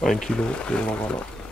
Ein Kilo Regenwalder.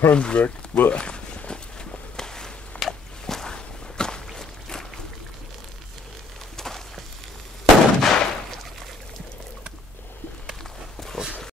Grundvik. Well,